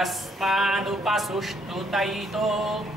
तस्मानुप अयं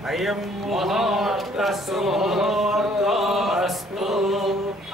अयम्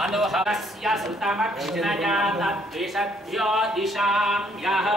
अनुहस्य श्रुतमक्षजात तद्विषद्यो दिशां यः।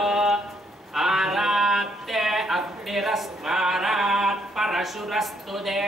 आरात्ते अग्निरस्मारात् परशुरस्तु दे।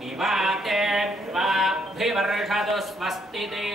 निवाते त्वाभिवर्षतु स्वस्ति दे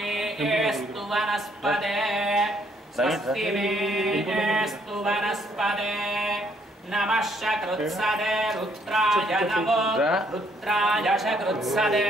एस्तु वनस्पदे स्तु वनस्पदे नमः शकृत्सदे रुद्राय नमो रुद्राय शकृत्सदे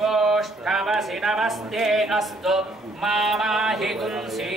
गोष्ठवसि नमस्ते अस्तु। मामाहि गुंसि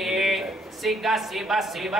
शिगसिव शिव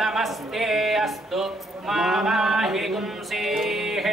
नमस्ते अस्तु। मामाहि गुंसेः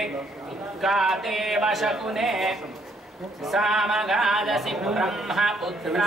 गादेव शकुने सामगादसि ब्रह्म पुत्र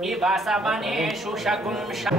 Iba sabane, șușa cum șa...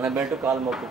ನನ್ನ ಬೆಲ್ಟು काल मोक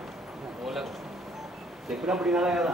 ಸಿಕ್ಕನ ಬಿಡಿನಾಳ ಕದ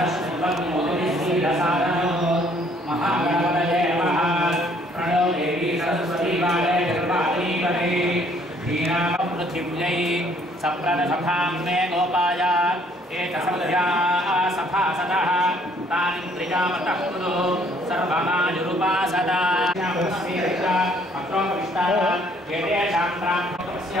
ఏతేషాం ప్రాణోపస్య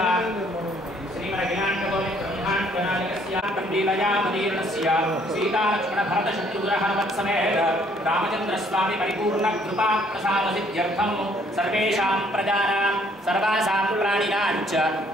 సీతాలక్ష్మణభరతశత్రుగ్రహణవత్సమేత రామచంద్రస్వామి పరిపూర్ణ కృపా ప్రసాద సిద్ధ్యర్థం సర్వేషాం ప్రజానాం సర్వాసాం ప్రాణినాం చ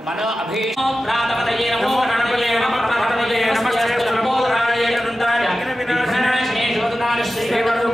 మనో అభీష్టో ప్రాతపతయే నమో గణపతయే నమః ప్రాతపతయే నమస్తే లంబోదరాయ నందాయ విఘ్ననాశినే శోధనాయ శ్రీవరుంతయే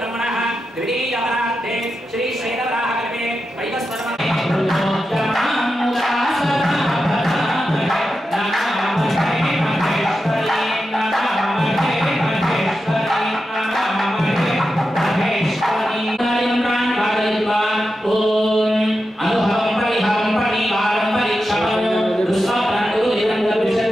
ब्रह्मणः द्वितीयपरार्धे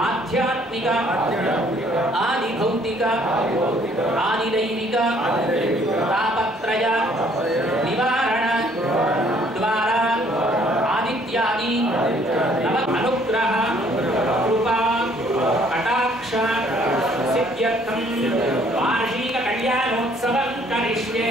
आध्यात्मिक आदिभौतिक आदिदैविक तापत्रय निवारण द्वारा आदित्यादि नव अनुग्रह कृपा कटाक्ष सिद्ध्यर्थम वार्षिक कल्याणोत्सव करिष्ये।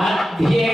मध्य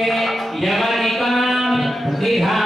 यमनिकाम निधा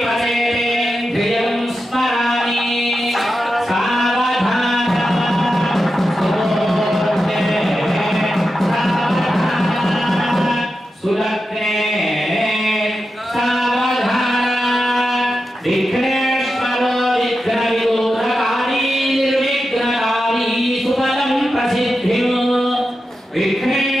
Repent.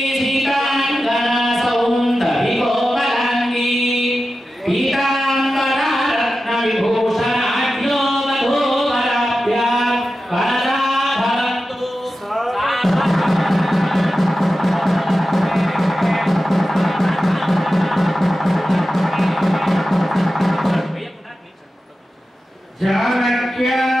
Janakya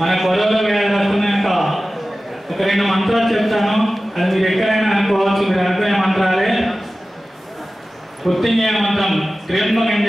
మన కొలలో వేయాల్సిన ఒక రెండు మంత్రాలు చెప్తాను. అది మీరు ఎక్కడైనా అనుకోవచ్చు మీరు అనుకునే మంత్రాలే. కృత్తింజయ మంత్రం క్రియంబకంజ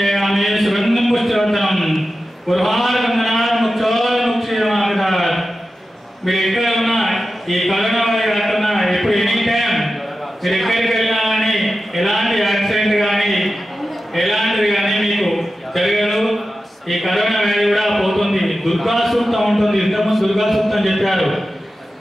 పెట్టారు.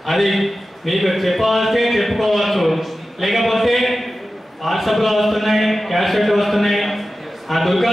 అది మీకు చెప్పాల్సే చెప్పుకోవచ్చు. లేకపోతే వాట్సాప్లో వస్తున్నాయి క్యాషెట్లు వస్తున్నాయి. ఆ దుర్గా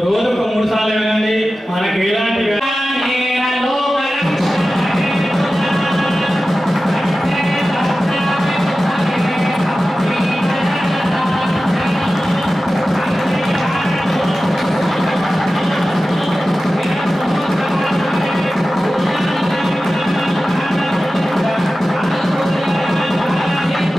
రోజుకు మూడు సార్లు వినండి. మనకి ఎలాంటి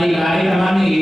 మరి ఈ కార్యక్రమాన్ని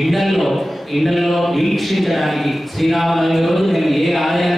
ఇండల్లో ఇండల్లో వీక్షించడానికి శ్రీరామ రోజు మేము ఏ ఆలయం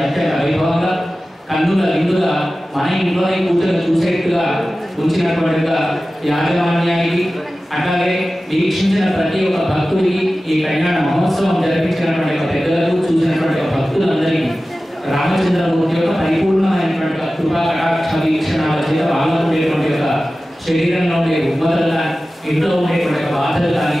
ఇంట్లో ఉండేటువంటి బాధలు కానీ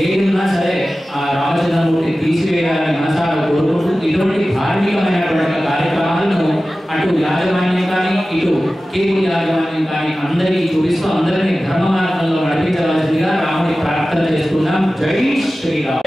ఏదున్నా సరే ఆ రామచంద్రమూర్తి తీసివేయాలని మనసారా కోరుకుంటూ ఇటువంటి ధార్మికమైనటువంటి కార్యక్రమాలను అటు యాజమాన్యం కానీ ఇటు కేబుల్ యాజమాన్యం కానీ అందరికీ చూపిస్తూ అందరినీ ధర్మ మార్గంలో నడిపించవలసిందిగా రాముడి ప్రార్థన చేస్తున్నాం జై శ్రీరామ్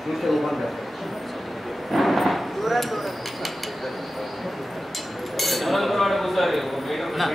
చూస్తే ना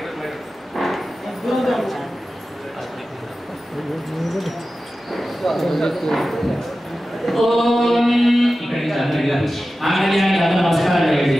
ఓం ఇక్కడికి చంద్రుడి గారు ఆమె అందరూ నమస్కారాలు అండి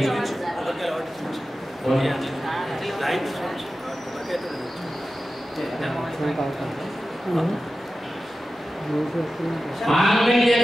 ఆంగ్లేయ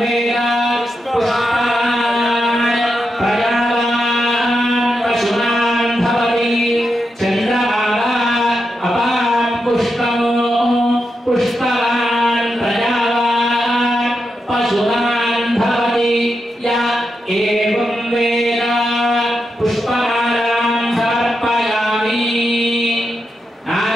Amém.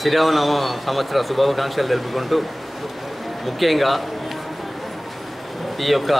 శ్రీరామనామ సంవత్సర శుభాకాంక్షలు తెలుపుకుంటూ ముఖ్యంగా ఈ యొక్క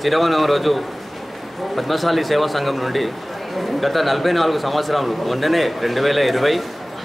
శ్రీరామనవం రోజు పద్మశాలి సేవా సంఘం నుండి గత నలభై నాలుగు సంవత్సరాలు మొన్ననే రెండు వేల ఇరవై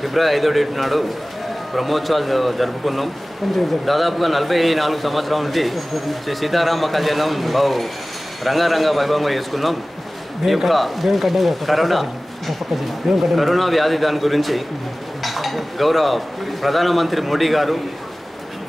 ఫిబ్రవరి ఐదో డేట్ నాడు బ్రహ్మోత్సవాలు జరుపుకున్నాం. దాదాపుగా నలభై నాలుగు సంవత్సరాల నుంచి శ్రీ సీతారామ కళ్యాణం బాబు రంగారంగ వైభవంగా చేసుకున్నాం. ఈ యొక్క కరోనా కరోనా వ్యాధి దాని గురించి గౌరవ ప్రధానమంత్రి మోడీ గారు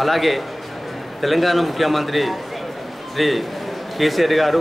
అలాగే తెలంగాణ ముఖ్యమంత్రి శ్రీ కేసీఆర్ గారు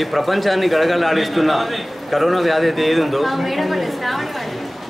ఈ ప్రపంచాన్ని గడగడలాడిస్తున్న కరోనా వ్యాధి అయితే ఏది ఉందో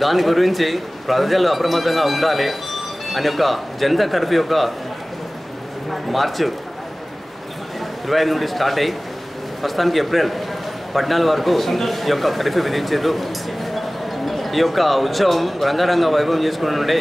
దాని గురించి ప్రజలు అప్రమత్తంగా ఉండాలి అని యొక్క జనతా కర్ఫ్యూ యొక్క మార్చి ఇరవై ఐదు నుండి స్టార్ట్ అయ్యి ప్రస్తుతానికి ఏప్రిల్ పద్నాలుగు వరకు ఈ యొక్క కర్ఫ్యూ విధించారు. ఈ యొక్క ఉత్సవం రంగరంగ వైభవం చేసుకుని ఉండే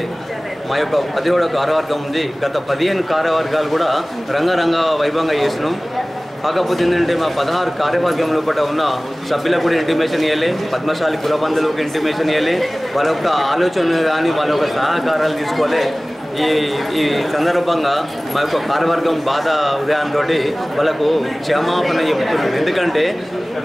మా యొక్క పదిహేడు కార్యవర్గం ఉంది. గత పదిహేను కార్యవర్గాలు కూడా రంగరంగ వైభవంగా చేసినాం. కాకపోతే ఏంటంటే మా పదహారు కార్యవర్గం లోపల ఉన్న సభ్యులకు కూడా ఇంటిమేషన్ ఇవ్వలే పద్మశాలి కులబంధులకు ఇంటిమేషన్ ఇవ్వలే వాళ్ళ యొక్క ఆలోచన కానీ వాళ్ళ యొక్క సహకారాలు తీసుకోలే. ఈ ఈ సందర్భంగా మా యొక్క కార్యవర్గం బాధ ఉదయంతో వాళ్ళకు క్షమాపణ చెబుతున్నాం. ఎందుకంటే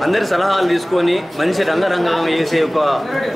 అందరి సలహాలు తీసుకొని మంచి రంగరంగం వేసే ఒక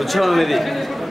ఉత్సవం ఇది.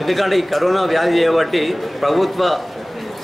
ఎందుకంటే ఈ కరోనా వ్యాధి చేయబట్టి ప్రభుత్వ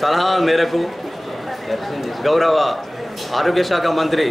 సలహా మేరకు గౌరవ ఆరోగ్య శాఖ మంత్రి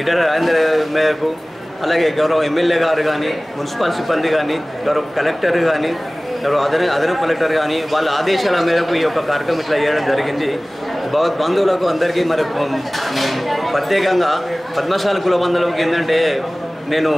ఇటర రాజేంద్ర మేరకు అలాగే గౌరవ ఎమ్మెల్యే గారు కానీ మున్సిపల్ సిబ్బంది కానీ గౌరవ కలెక్టర్ కానీ గౌరవ అదన అదనపు కలెక్టర్ కానీ వాళ్ళ ఆదేశాల మేరకు ఈ యొక్క కార్యక్రమం ఇట్లా చేయడం జరిగింది. భగవద్ బంధువులకు అందరికీ మరి ప్రత్యేకంగా పద్మశాల కుల బంధువులకు ఏంటంటే నేను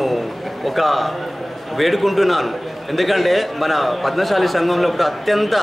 ఒక వేడుకుంటున్నాను. ఎందుకంటే మన పద్మశాలి సంఘంలో కూడా అత్యంత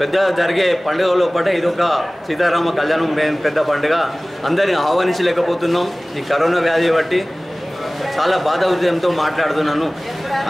పెద్ద జరిగే పండుగలో పాటే ఇది ఒక సీతారామ కళ్యాణం మేము పెద్ద పండుగ. అందరిని ఆహ్వానించలేకపోతున్నాం. ఈ కరోనా వ్యాధి బట్టి చాలా బాధ హృదయంతో మాట్లాడుతున్నాను.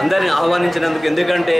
అందరిని ఆహ్వానించినందుకు ఎందుకంటే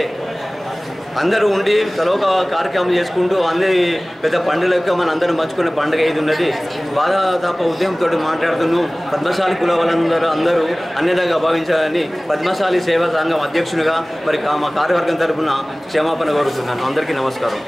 అందరూ ఉండి తలోక కార్యక్రమం చేసుకుంటూ అందరి పెద్ద పండుగలకు మన అందరం పంచుకునే పండుగ ఇది ఉన్నది. బాధాతాప ఉద్యమంతో ఉదయంతో మాట్లాడుతున్నాం పద్మశాలి కుల వాళ్ళందరూ అందరూ అన్యదాగా భావించాలని పద్మశాలి సేవా సంఘం అధ్యక్షునిగా మరి మా కార్యవర్గం తరపున క్షమాపణ కోరుతున్నాను. అందరికీ నమస్కారం.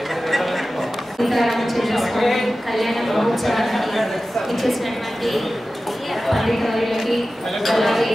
కళ్యాణ ఇచ్చేసినటువంటి అలాగే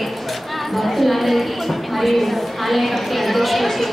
భక్తులందరికీ మరియు ఆలయ కమిటీ అధ్యక్షులకి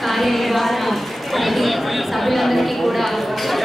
కార్యనిర్వహణ కమిటీ సభ్యులందరికీ కూడా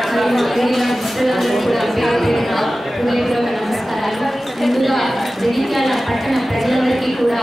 మరియు కూడా పేరు పేరున హృదయపూర్వక నమస్కారాలు ముందుగా జగిత్యాల పట్టణ ప్రజలందరికీ కూడా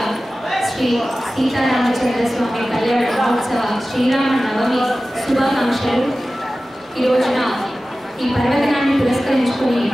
శ్రీ సీతారామచంద్ర స్వామి కళ్యాణ మహోత్సవ శ్రీరామ నవమి శుభాకాంక్షలు ఈ రోజున ఈ పర్వదినాన్ని పురస్కరించుకుని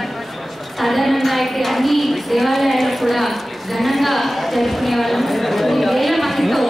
సాధారణంగా అయితే అన్ని దేవాలయాలు కూడా ఘనంగా జరుపుకునే వాళ్ళం కొన్ని వేల మందితో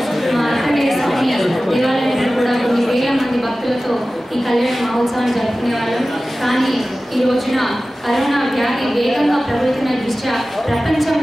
దేవాలయంలో కూడా కొన్ని వేల మంది భక్తులతో ఈ కళ్యాణ మహోత్సవాన్ని జరుపుకునే వాళ్ళం. కానీ ఈ రోజున కరోనా వ్యాధి వేగంగా ప్రబలుతున్న దృష్ట్యా ప్రపంచం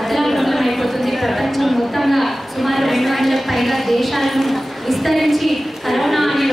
అతలాకుతలం అయిపోతుంది. ప్రపంచం మొత్తంగా సుమారు రెండు వందల పైగా దేశాలను విస్తరించి కరోనా అనే